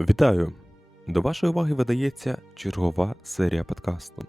Вітаю! До вашої уваги видається чергова серія подкасту.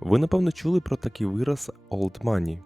Ви напевно чули про такий вираз Old Money.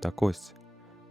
Так ось,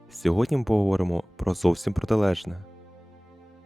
сьогодні ми поговоримо про зовсім протилежне.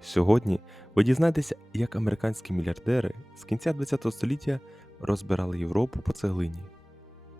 Сьогодні ви дізнаєтеся, як американські мільярдери з кінця ХХ століття розбирали Європу по цеглині.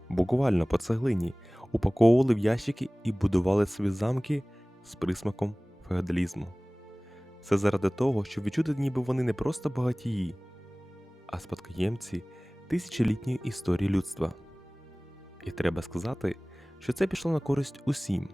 Буквально по цеглині упаковували в ящики і будували свої замки з присмаком феодалізму. Це заради того, щоб відчути, ніби вони не просто багатії, а спадкоємці тисячолітньої історії людства. І треба сказати, що це пішло на користь усім.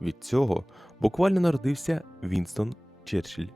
Від цього буквально народився Вінстон Черчилль.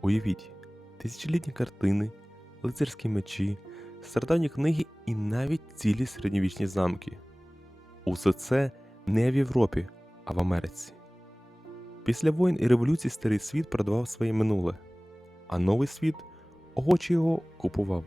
Уявіть, тисячолітні картини, лицарські мечі, стародавні книги і навіть цілі середньовічні замки. Усе це не в Європі, а в Америці. Після воїн і революцій старий світ продавав своє минуле, а новий світ охоче його купував.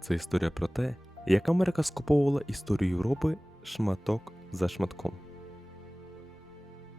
Це історія про те, як Америка скуповувала історію Європи шматок за шматком.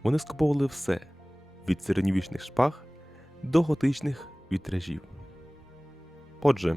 Вони скуповували все від середньовічних шпаг до готичних вітражів. Отже,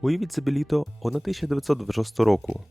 уявіть собі літо 1926 року.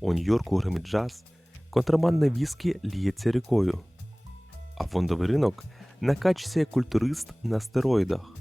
У Нью-Йорку гримить джаз, контрабандне віскі ліється рікою, а фондовий ринок накачується як культурист на стероїдах,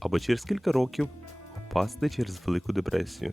або через кілька років впасти через Велику депресію.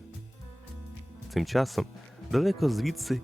Цим часом, далеко звідси,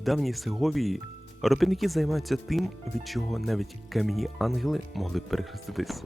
давній Сеговії, робітники займаються тим, від чого навіть кам'яні ангели могли перехреститись.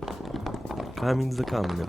Камінь за каменем.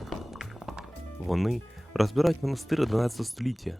Вони розбирають монастир 12 століття.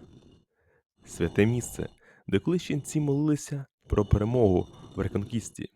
Святе місце, де колись молилися про перемогу в реконкісті.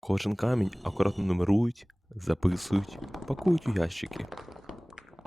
Кожен камінь акуратно нумерують, записують, пакують у ящики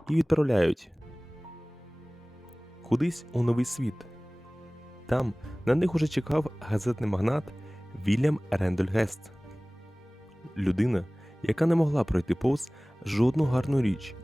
і відправляють кудись у новий світ. Там на них уже чекав газетний магнат Вільям Рендольгест. Людина, яка не могла пройти повз жодну гарну річ,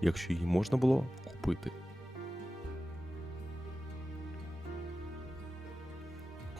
якщо її можна було купити.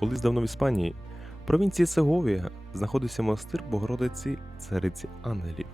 Колись давно в Іспанії, в провінції Сеговія, знаходився монастир Богородиці Цариці Ангелів.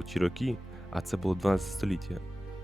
У Чірокі, а це було 12 століття,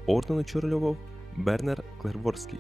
орден очолював Бернер Клерворський.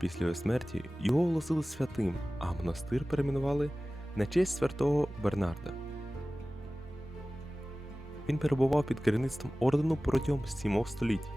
Після його смерті його оголосили святим, а монастир перейменували на честь святого Бернарда. Він перебував під керівництвом ордену протягом сімох століть,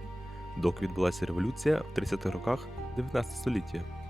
доки відбулася революція в 30-х роках 19 століття.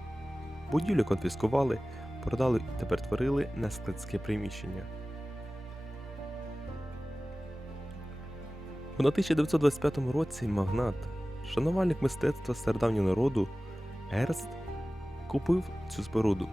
Будівлю конфіскували, продали і тепер творили на складське приміщення. У 1925 році магнат, шанувальник мистецтва стародавнього народу Ерст купив цю споруду.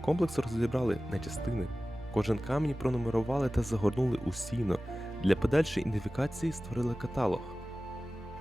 Комплекс розібрали на частини, кожен камінь пронумерували та загорнули у сіно. Для подальшої ідентифікації створили каталог.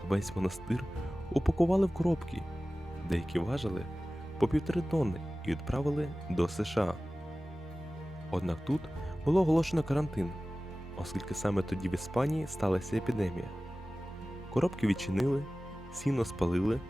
Весь монастир упакували в коробки, деякі важили по півтори тонни і відправили до США. Однак тут було оголошено карантин, оскільки саме тоді в Іспанії сталася епідемія. Коробки відчинили, сіно спалили,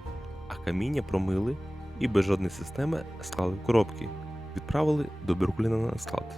а каміння промили і без жодної системи склали в коробки, відправили до Брюкліна на склад.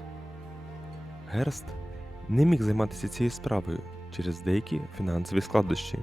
Герст не міг займатися цією справою через деякі фінансові складнощі,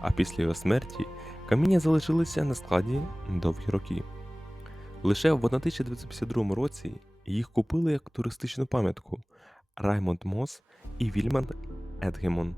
а після його смерті каміння залишилися на складі довгі роки. Лише в 1952 році їх купили як туристичну пам'ятку Раймонд Мос і Вільман Едгемон.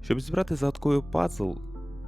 Щоб зібрати загадковий пазл,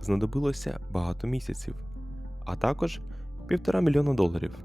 знадобилося багато місяців, а також півтора мільйона доларів.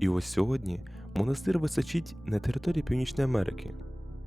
І ось сьогодні монастир височить на території Північної Америки.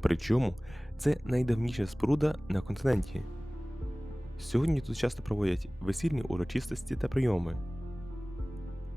Причому це найдавніша споруда на континенті. Сьогодні тут часто проводять весільні урочистості та прийоми.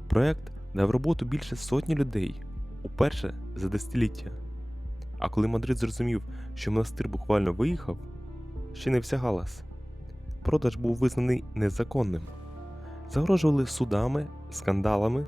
Проект дав роботу більше сотні людей уперше за десятиліття. А коли Мадрид зрозумів, що монастир буквально виїхав, ще не вся галас. Продаж був визнаний незаконним. Загрожували судами, скандалами,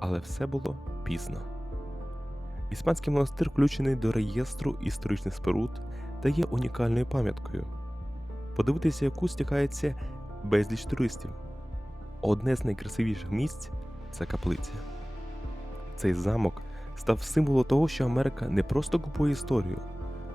але все було пізно. Іспанський монастир включений до реєстру історичних споруд та є унікальною пам'яткою. Подивитися, яку стікається безліч туристів. Одне з найкрасивіших місць це каплиця. Цей замок став символом того, що Америка не просто купує історію,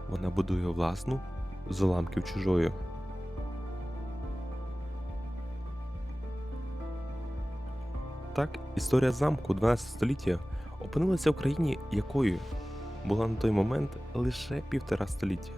вона будує власну з уламків чужої. Так, історія замку 12 століття опинилася в країні, якою була на той момент лише півтора століття.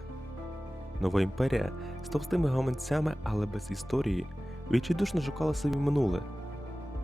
Нова імперія з товстими гаманцями, але без історії, відчайдушно шукала собі минуле,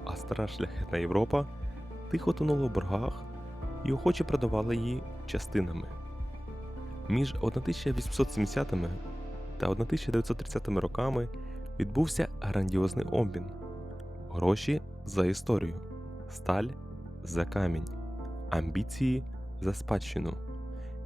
а стара шляхетна Європа тихо тонула в боргах і охоче продавала її частинами. Між 1870 та 1930 роками відбувся грандіозний обмін. Гроші за історію, сталь за камінь, амбіції за спадщину.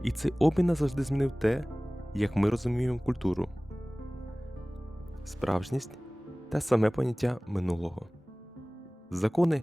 І цей обмін назавжди змінив те, як ми розуміємо культуру, справжність та саме поняття минулого. Закони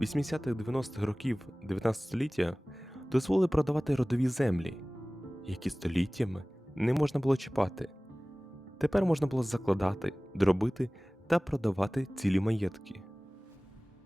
80-х-90-х років 19 століття дозволили продавати родові землі, які століттями не можна було чіпати. Тепер можна було закладати, дробити та продавати цілі маєтки.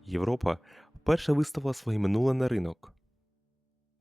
Європа вперше виставила своє минуле на ринок.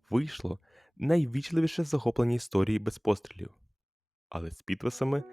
Вийшло найвічливіше захоплення історії без пострілів, але з підписами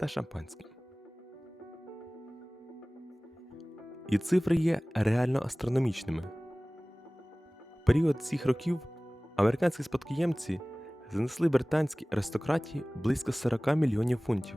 та шампанським. І цифри є реально астрономічними. В період цих років американські спадкоємці занесли британській аристократії близько 40 мільйонів фунтів.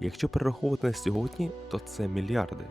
Якщо перераховувати на сьогодні, то це мільярди.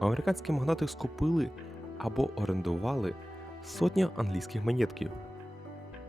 Американські магнати скупили або орендували сотні англійських маєтків.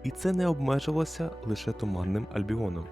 І це не обмежувалося лише туманним альбіоном.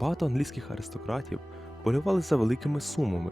Багато англійських аристократів полювали за великими сумами,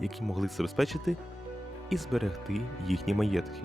які могли забезпечити і зберегти їхні маєтки.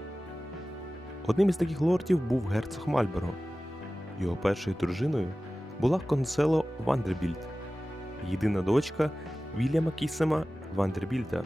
Одним із таких лордів був герцог Мальборо. Його першою дружиною була консело Вандербільд, єдина дочка Вільяма Кісема Вандербільда,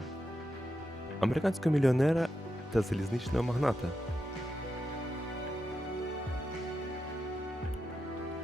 американського мільйонера та залізничного магната.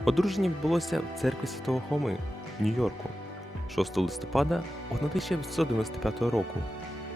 Одруження відбулося в церкві Святого Хоми в Нью-Йорку 6 листопада 1895 року.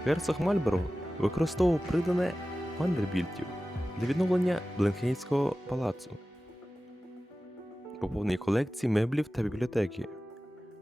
Герцог Мальборо використовував придане Вандербільтів для відновлення Бленхейського палацу, поповнення колекції меблів та бібліотеки,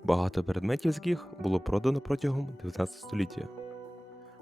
багато предметів з яких було продано протягом 19 століття.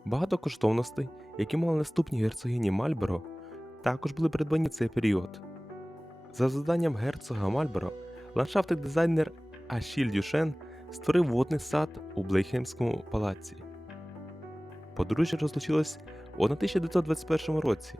Багато коштовностей, які мали наступні герцогині Мальборо, також були придбані в цей період. За завданням герцога Мальборо, ландшафтний дизайнер Ашіль Дюшен створив водний сад у Блейхемському палаці. Подружжя розлучилось у 1921 році.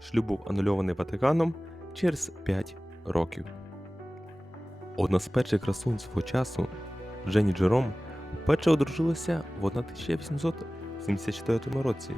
Шлюб був анульований Ватиканом через 5 років. Одна з перших красунь свого часу, Жені Джером, вперше одружилася в 1874 році.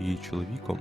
Її чоловіком,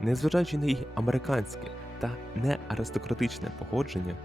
незважаючи на її американське та неаристократичне походження,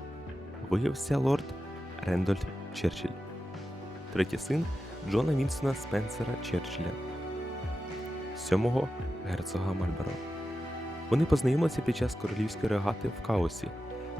виявився лорд Рендольф Черчилль, третій син Джона Вінсона Спенсера Черчилля, сьомого герцога Мальборо. Вони познайомилися під час королівської регати в Каосі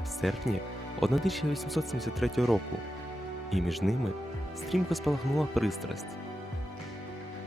в серпні 1873 року, і між ними стрімко спалахнула пристрасть.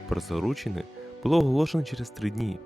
Про заручини було оголошено через три дні.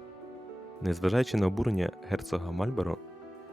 Незважаючи на обурення герцога Мальборо,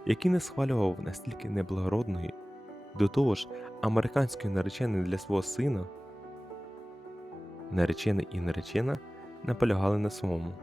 який не схвалював настільки неблагородної, до того ж американської нареченої для свого сина, наречений і наречена наполягали на своєму.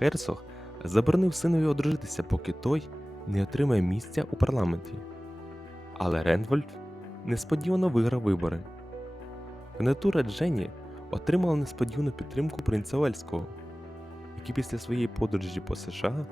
Герцог заборонив синові одружитися, поки той не отримає місця у парламенті. Але Рендвольф несподівано виграв вибори. Кандидатура Дженні отримала несподівану підтримку принца Уельського, який після своєї подорожі по США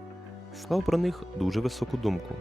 склав про них дуже високу думку.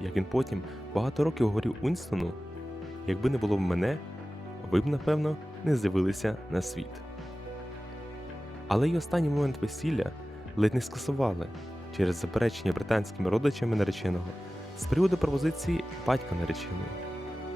Як він потім багато років говорив Уінстону, якби не було б мене, ви б, напевно, не з'явилися на світ. Але й останній момент весілля ледь не скасували через заперечення британськими родичами нареченого з приводу пропозиції батька нареченої,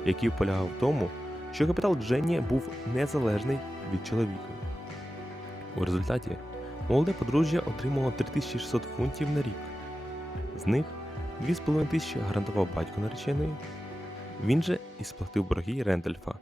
який полягав в тому, що капітал Дженні був незалежний від чоловіка. У результаті молоде подружжя отримало 3600 фунтів на рік. З них 2500 гарантував батько нареченої, він же і сплатив борги Рендольфа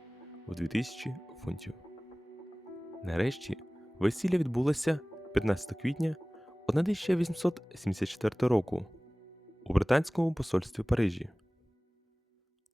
у 2000 фунтів. Нарешті весілля відбулося 15 квітня 1874 року у британському посольстві Парижі.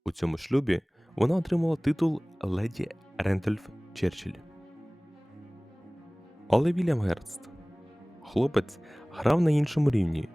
У цьому шлюбі вона отримала титул леді Рентольф Черчилль. Але Вільям Герст. Хлопець грав на іншому рівні.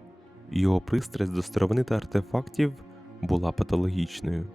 Його пристрасть до старовини та артефактів була патологічною.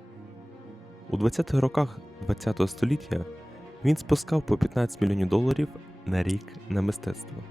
У 20-х роках ХХ століття він спускав по 15 мільйонів доларів на рік на мистецтво.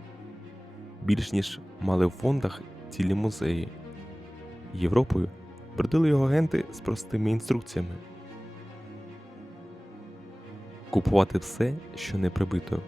Більш ніж мали в фондах цілі музеї. Європою бродили його агенти з простими інструкціями. Купувати все, що не прибито.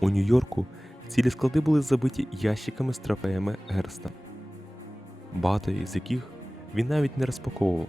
У Нью-Йорку цілі склади були забиті ящиками з трофеями Герста, багато із яких він навіть не розпаковував,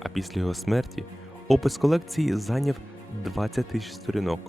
а після його смерті опис колекції зайняв 20 тисяч сторінок.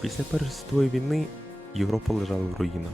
Після Першої світової війни Європа лежала в руїнах.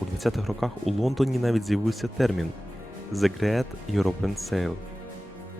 У 20-х роках у Лондоні навіть з'явився термін The Great European Sale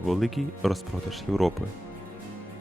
Великий розпродаж Європи.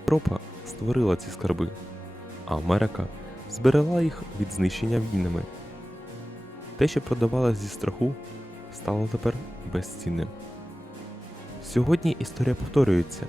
Європа створила ці скарби, а Америка зберегла їх від знищення війнами. Те, що продавалось зі страху, стало тепер безцінним. Сьогодні історія повторюється,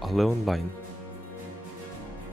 але онлайн.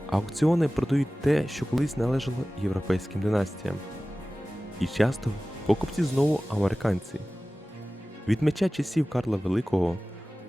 Аукціони продають те, що колись належало європейським династіям. І часто покупці знову американці. Від меча часів Карла Великого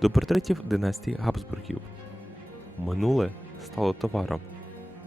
до портретів династії Габсбургів. Минуле стало товаром,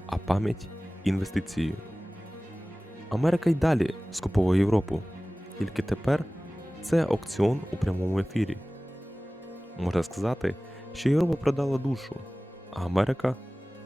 а пам'ять інвестицією. Америка й далі скуповує Європу, тільки тепер це аукціон у прямому ефірі. Можна сказати, що Європа продала душу, а Америка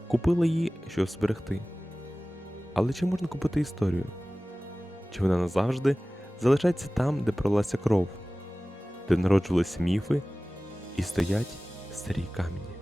купила її, щоб зберегти. Але чи можна купити історію? Чи вона назавжди залишається там, де пролилася кров, де народжувалися міфи і стоять старі камені?